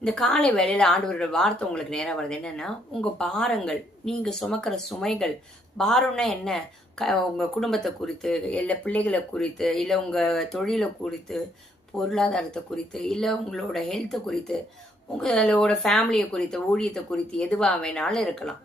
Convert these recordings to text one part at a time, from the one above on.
இந்த காலை வேளையில் ஆண்டவரோட வார்த்தை உங்களுக்கு நேராக வருது. என்னன்னா உங்க பாரங்கள் நீங்க சுமக்கிற சுமைகள் பாரம்னா என்ன? க- உங்க குடும்பத்தை குறித்து இல்லை பிள்ளைகளை குறித்து இல்லை உங்க தொழிலை குறித்து பொருளாதாரத்தை குறித்து இல்லை உங்களோட ஹெல்த்தை குறித்து உங்களோட ஃபேமிலியை குறித்து ஊழியத்தை குறித்து எதுவாக வேணாலும் இருக்கலாம்.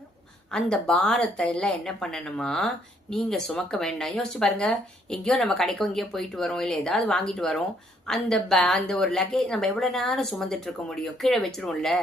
அந்த பாரத்தை எல்லாம் என்ன பண்ணணுமா? நீங்க சுமக்க வேண்டாம். யோசிச்சு பாருங்க. எங்கேயோ நம்ம கடைக்கோ எங்கேயோ போயிட்டு வரோம் இல்லை ஏதாவது வாங்கிட்டு வரோம். அந்த ப- அந்த ஒரு லக்கேஜ் நம்ம எவ்வளவு நேரம் சுமந்துட்டு இருக்க முடியும்? கீழே வச்சிருவோம்ல.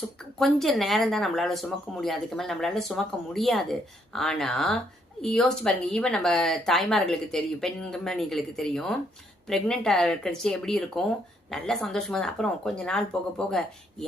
ஸோ கொஞ்சம் நேரம் தான் நம்மளால சுமக்க முடியும். அதுக்கு மேல நம்மளால சுமக்க முடியாது. ஆனா யோசிச்சு பாருங்க. ஈவன் நம்ம தாய்மார்களுக்கு தெரியும் பெண்மணிகளுக்கு தெரியும். ப்ரெக்னெண்ட்டாக இருக்கிறச்சு எப்படி இருக்கும்? நல்ல சந்தோஷமா அப்புறம் கொஞ்ச நாள் போக போக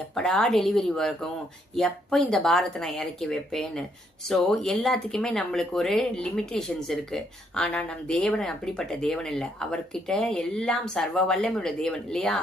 எப்படா டெலிவரி வரும் எப்போ இந்த பாரத்தை நான் இறக்கி வைப்பேன்னு. ஸோ எல்லாத்துக்குமே நம்மளுக்கு ஒரு லிமிட்டேஷன்ஸ் இருக்கு. ஆனா நம் தேவன் அப்படிப்பட்ட தேவன் இல்லை. அவர்கிட்ட எல்லாம் சர்வ வல்லமையுள்ள தேவன் இல்லையா?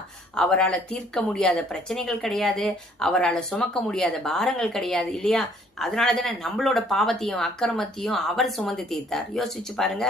அவரால் தீர்க்க முடியாத பிரச்சனைகள் கிடையாது. அவரால் சுமக்க முடியாத பாரங்கள் கிடையாது இல்லையா? அதனால தானே நம்மளோட பாவத்தையும் அக்கிரமத்தையும் அவர் சுமந்து தீர்த்தார். யோசிச்சு பாருங்க.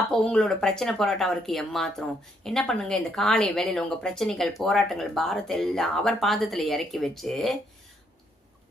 அப்போ உங்களோட பிரச்சனை போராட்டம் அவருக்கு எம்மாத்திரம் என்ன பண்ணுங்க? இந்த காலை வேளையில உங்க பிரச்சனைகள் போராட்டங்கள் பாரத்தை எல்லாம் அவர் பாதத்துல இறக்கி வச்சு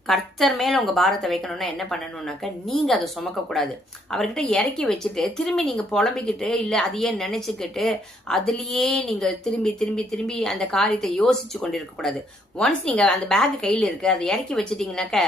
கர்த்தர் மேல உங்க பாரத்தை வைக்கணும்னா என்ன பண்ணணும்னாக்க நீங்க அதை சுமக்க கூடாது அவர்கிட்ட இறக்கி வச்சுட்டு திரும்பி நீங்க புலம்பிக்கிட்டு இல்ல அதையே நினைச்சுக்கிட்டு அதுலயே நீங்க திரும்பி திரும்பி திரும்பி அந்த காரியத்தை யோசிச்சு கொண்டு இருக்கக்கூடாது ஒன்ஸ் நீங்க அந்த பேக் கையில இருக்கு அதை இறக்கி வச்சிட்டீங்கன்னாக்க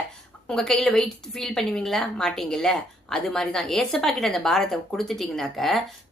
உங்க கையில வெயிட் ஃபீல் பண்ணுவீங்களா? மாட்டீங்கல்ல. அது மாதிரி தான் ஏசப்பா கிட்ட அந்த பாரத்தை கொடுத்துட்டீங்கனாக்க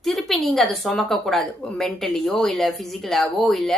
திருப்பி நீங்க அதை சுமக்க கூடாது. மென்டலியோ இல்ல பிசிக்கலாவோ இல்ல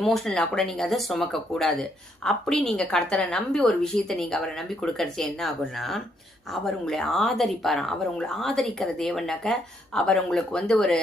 எமோஷனலா கூட நீங்க அதை சுமக்க கூடாது. அப்படி நீங்க கர்த்தரை நம்பி ஒரு விஷயத்தை நீங்க அவரை நம்பி கொடுக்கறச்சு என்ன ஆகும்னா அவர் உங்களை ஆதரிப்பாராம். அவர் உங்களை ஆதரிக்கிற தேவனாக்க அவர் உங்களுக்கு வந்து ஒரு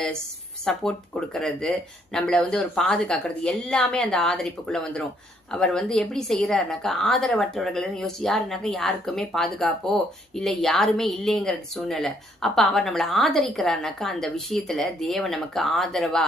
சப்போர்ட் கொடுக்கறது நம்மளை வந்து ஒரு பாதுகாக்கிறது எல்லாமே அந்த ஆதரிப்புக்குள்ள வந்துடும் அவர் வந்து எப்படி செய்யறாருனாக்கா ஆதரவற்றவர்கள் யோசிச்சு யாருனாக்கா யாருக்குமே பாதுகாப்போ இல்லை யாருமே இல்லைங்கிற சூழ்நிலை. அப்போ அவர் நம்மளை ஆதரிக்கிறாருனாக்கா அந்த விஷயத்துல தேவன் நமக்கு ஆதரவா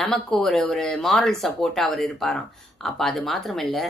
நமக்கு ஒரு ஒரு மாரல் சப்போர்ட்டா அவர் இருப்பாராம். அப்போ அது மாத்திரமில்ல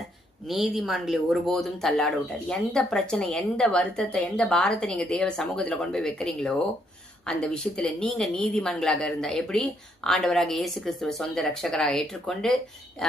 நீதிமான்களை ஒருபோதும் தள்ளாட விட்டார். எந்த பிரச்சனை எந்த வருத்தத்தை எந்த பாரத்தை நீங்க தேவ சமூகத்துல கொண்டு போய் வைக்கிறீங்களோ அந்த விஷயத்துல நீங்க நீதிமான்களாக இருந்தா எப்படி? ஆண்டவராக இயேசு கிறிஸ்துவ சொந்த ரட்சகராக ஏற்றுக்கொண்டு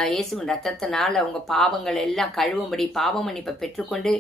இயேசுவின் ரத்தத்தினால உங்க பாவங்கள் எல்லாம் கழுவும்படி பாவ மன்னிப்பை பெற்றுக்கொண்டு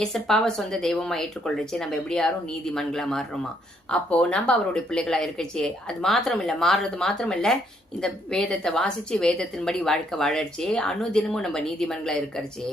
ஏசப்பாவை சொந்த தெய்வமா ஏற்றுக்கொள்றச்சு நம்ம எப்படி யாரும் நீதிமான்களா மாறுறோமா? அப்போ நம்ம அவருடைய பிள்ளைகளா இருக்கச்சு அது மாத்திரம் இல்ல மாறுறது மாத்திரம் இல்ல இந்த வேதத்தை வாசிச்சு வேதத்தின்படி வாழ்க்கை வாழறச்சு அனுதினமும் நம்ம நீதிமன்களா இருக்கிறச்சு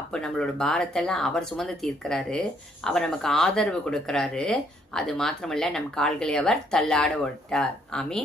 அப்ப நம்மளோட பாரத்தெல்லாம் அவர் சுமந்து தீர்க்கிறாரு. அவர் நமக்கு ஆதரவு கொடுக்கறாரு. அது மாத்திரமல்ல நம் கால்களை அவர் தள்ளாட விட்டார். மீன்